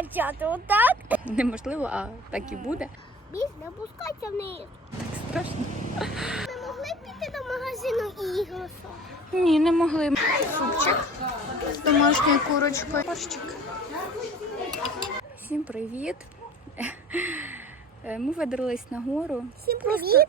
качати, отак. Неможливо, а так і буде. Біс, не опускайся вниз. Страшно. Ми могли піти до магазину іграшок. Ні, не могли. Супчик з домашньою курочкою. Борщик. Всім привіт. Е, Ми видрались на гору. Всім привіт.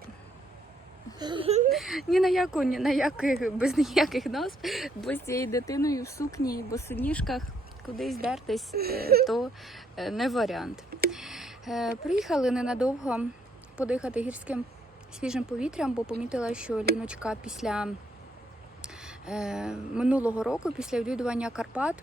Ні на яку, ні на яких, без ніяких назв, бо з цією дитиною в сукні, босоніжках кудись дертись, е, то е, не варіант. Е, Приїхали ненадовго подихати гірським свіжим повітрям, бо помітила, що Ліночка після минулого року, після відвідування Карпат,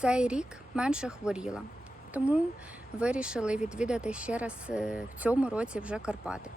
цей рік менше хворіла. Тому вирішили відвідати ще раз в цьому році вже Карпати.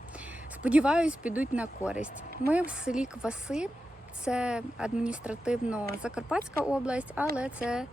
Сподіваюсь, підуть на користь. Ми в селі Кваси, це адміністративно Закарпатська область, але це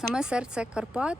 саме серце Карпат.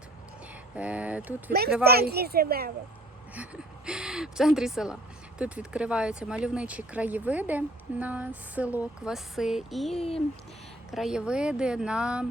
Е, Тут Ми в центрі живемо. в центрі села. Тут відкриваються мальовничі краєвиди на село Кваси і краєвиди на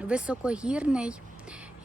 високогірний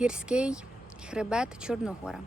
гірський хребет Чорногора.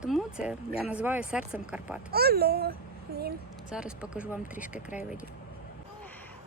Тому це я називаю серцем Карпат. Оно. Він. Зараз покажу вам трішки краєвидів.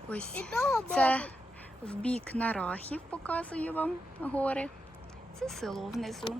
Ось це в бік Нарахів показую вам гори. Це село внизу.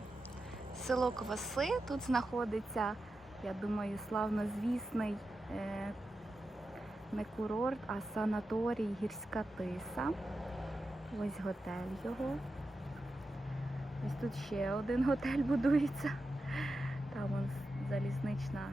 Село Кваси. Тут знаходиться, я думаю, славнозвісний е, не курорт, а санаторій Гірська Тиса. Ось готель його. Ось тут ще один готель будується. Там вон залізнична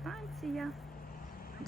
станція,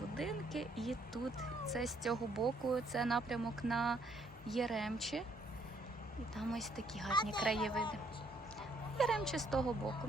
будинки. І тут це з цього боку, це напрямок на Єремче. І там ось такі гарні краєвиди. Єремче з того боку.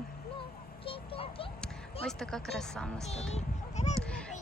Ось така краса в нас тут.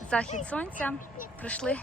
Захід сонця. Прийшли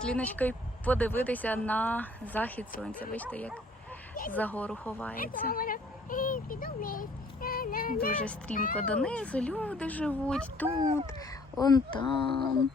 з Ліночкою подивитися на захід сонця. Бачите, як за гору ховається. Вниз. На-на. Дуже стрімко донизу. Люди живуть тут, он там.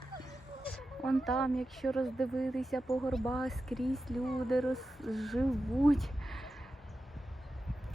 Он там, якщо роздивитися по горбах, скрізь люди роз... живуть.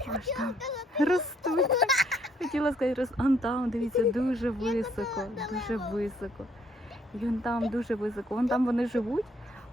Аж там ростуть. Хотіла сказати, роз... он там, дивіться, дуже високо, дуже високо. І он там дуже високо. Вон там вони живуть,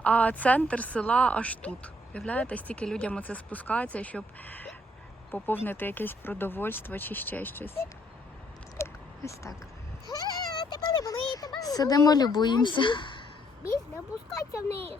а центр села аж тут. Уявляєте, стільки людям оце спускається, щоб поповнити якесь продовольство чи ще щось. Ось так. Сидимо, любуємося. Біс, не опускайся вниз.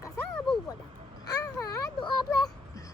Казала вода. Ага, добре.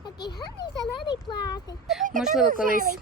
Такий гарний зелений пластик. Можливо, колись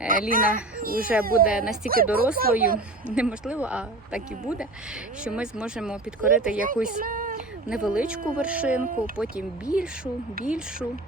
е, Ліна вже буде настільки дорослою, неможливо, а так і буде, що ми зможемо підкорити якусь невеличку вершинку, потім більшу, більшу.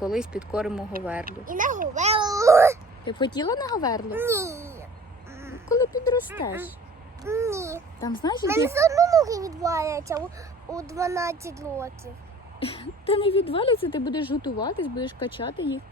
Колись підкоримо Говерлу. І на говелу. Ти б хотіла на Говерлу? Ні. Коли підростеш? Ні. Там знаєш, Мене які... все одно ноги відваляться у, у 12 років. ти не відваляться, ти будеш готуватись, будеш качати їх,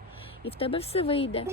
і в тебе все вийде.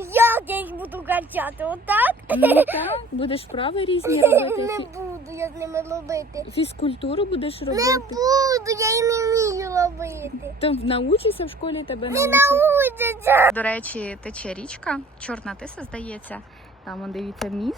Я їх буду качати? Отак? Ну так, будеш вправи різні робити. Не буду я з ними робити. Фізкультуру будеш робити. Не буду, я і не вмію робити. То научишся в школі тебе Не научать. научиться. До речі, тече річка, чорна тиса, здається. Там, он, дивіться, міст.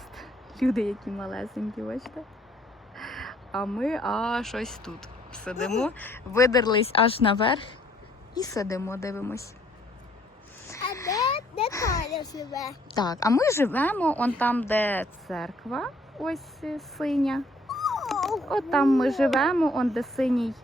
Люди, які малесенькі, бачите. А ми аж ось тут сидимо, видерлись аж наверх і сидимо, дивимось. Де, де Таля живе? Так, а ми живемо он там, де церква, ось синя. От там ми живемо, он де синій,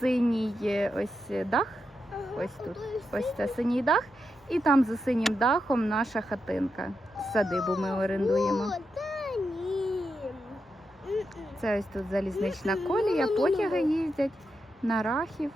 синій е, ось е, дах. Ось тут. Ось це синій дах. І там за синім дахом наша хатинка. Садибу ми орендуємо. Це ось тут залізнична колія, потяги їздять на Рахів,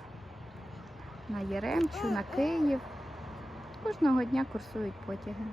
на Єремчу, на Київ. Кожного дня курсують потяги.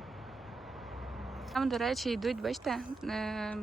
Там, до речі, йдуть, бачите, е,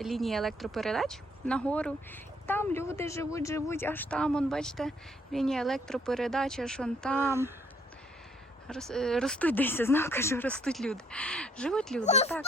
лінії електропередач нагору. Там люди живуть, живуть, аж там, он, бачите, лінія електропередач, аж он там. Рос- е, Ростуть десь, знову кажу, ростуть люди. Живуть люди, так.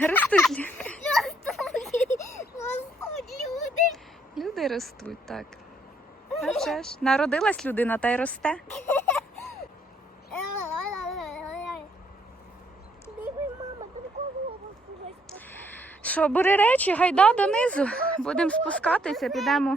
Ростуть люди. Господь, люди. Люди ростуть, так. А вже ж. Народилась людина та й росте. Що, бери речі, гайда донизу. Будемо спускатися, підемо.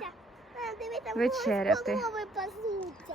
Вечеряти.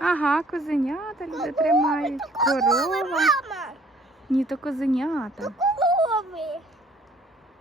Ага, козенята люди тримають. Корова. Ні, то козенята. Корови.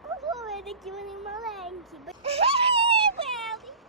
Корови такі вони маленькі.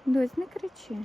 Дось, не кричи.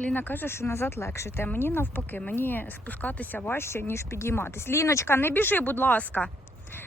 Ліна каже, що назад легше. Та мені навпаки, мені спускатися важче, ніж підійматись. Ліночка, не біжи, будь ласка.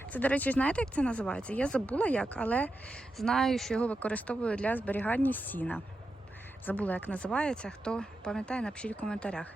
Це, до речі, знаєте, як це називається? Я забула як, але знаю, що його використовують для зберігання сіна. Забула, як називається. Хто пам'ятає, напишіть в коментарях.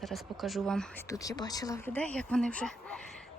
Зараз покажу вам. Ось тут я бачила людей, як вони вже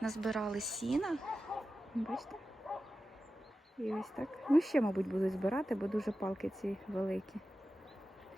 назбирали сіна. Бачите? І ось так. Ну, ще, мабуть, будуть збирати, бо дуже палки ці великі.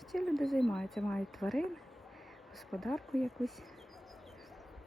Ще люди займаються, мають тварин, господарку якусь.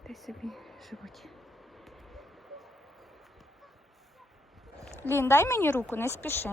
Й собі живуть. Лін, дай мені руку, не спіши.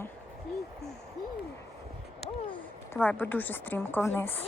Давай, бо дуже стрімко вниз.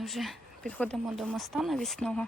Ми вже підходимо до моста навісного.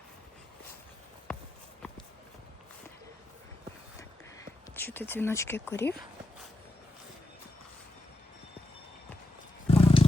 Чути дзвіночки корів.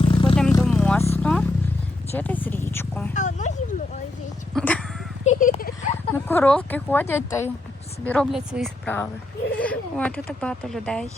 Підходимо до мосту через річку. А воно гівно лежить. Ну, коровки ходять та й собі роблять свої справи. Ой, тут багато людей.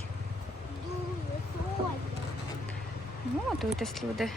Ну, готуйтесь люди.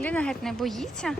Ліна геть не боїться.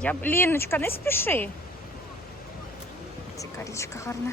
Я... Ліночка, не спіши. Ця річка гарна.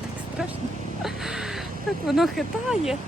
Так страшно. Так воно хитає.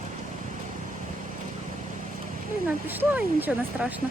Ліна пішла і нічого не страшно.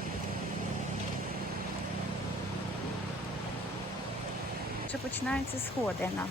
Вже починаються сходи на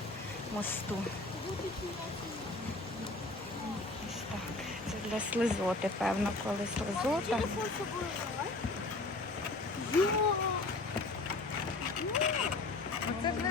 мосту. Це для слизоти, певно, коли слизота. Оце для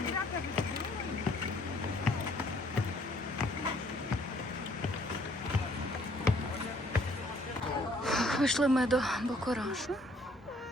Вийшли ми до Бакорашу.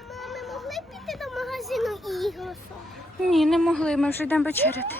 Мама, ми могли піти до магазину іграшок? Ні, не могли, ми вже йдемо вечеряти.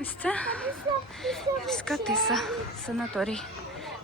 Ось це гірська тиса, санаторій.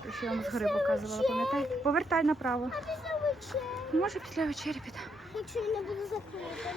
Те, що я вам згори показувала, пам'ятаєте? Повертай направо. А після вечері, Може після вечері піде. якщо я не буду закрита.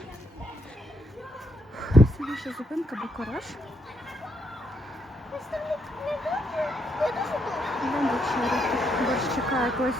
Це наша зупинка Бакораш. Ось там не не не дуже добре. Йдемо вечеряти. Борщ чекає когось.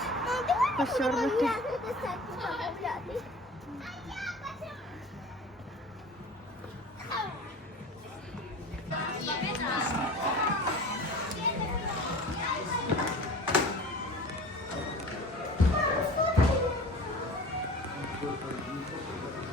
А давайте будемо Посьорбати. м'ясо десерт замовляти.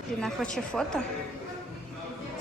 Ліна хоче фото.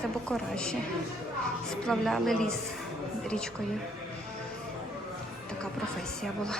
Це Бокораші. Сплавляли ліс річкою. Така професія була.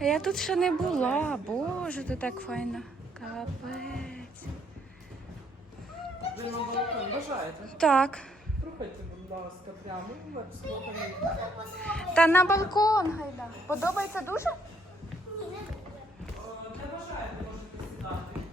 А я тут ще не була. Боже, тут так файно. Капець. Ви на балкон бажаєте? Так. Проходьте, будь ласка, прямо. Та на балкон гайда. Подобається дуже?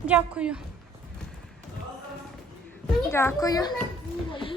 Дякую. Дякую.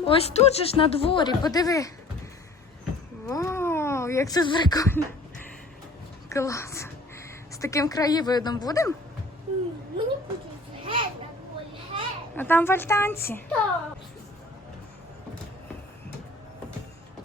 Ось тут же ж на дворі, подиви. Вау, як це прикольно. Клас. З таким краєвидом будемо? Мені хочеться геть на полі, геть. А там в альтанці. Так.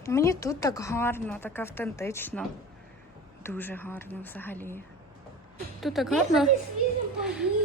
Мені тут так гарно, так автентично. Дуже гарно взагалі. Тут так гарно.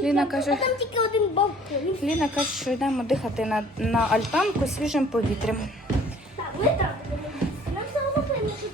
Ліна каже- там тільки один балкон. Ліна каже, що йдемо дихати на, на альтанку свіжим повітрям. Так, ми так. Нам все одно принесуть.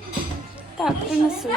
Так, принесу.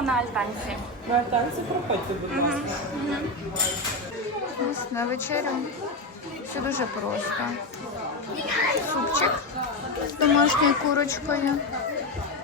Будемо на альтанці. На танці проходьте, будь ласка. Ось на вечерю. Все дуже просто. Супчик з домашньою курочкою.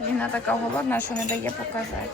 Ліна така голодна, що не дає показати.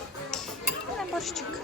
На борщик.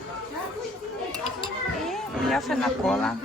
І м'яфина кола.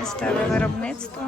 Місцеве виробництво.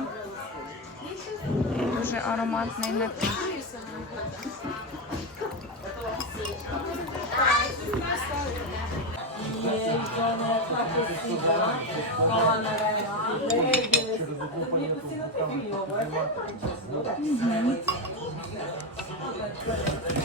І дуже ароматний напій.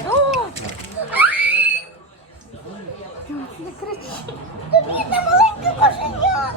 О! Бідна маленька кошеня.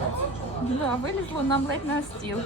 Да, вилізло нам ледь на стіл.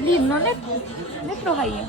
Лін, ну не, не трогай.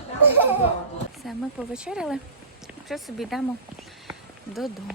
Все, ми повечеряли. Вже собі йдемо додому.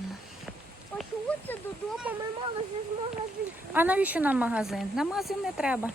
Це додому ми мали вже з магазину. А навіщо нам магазин? На магазин не треба.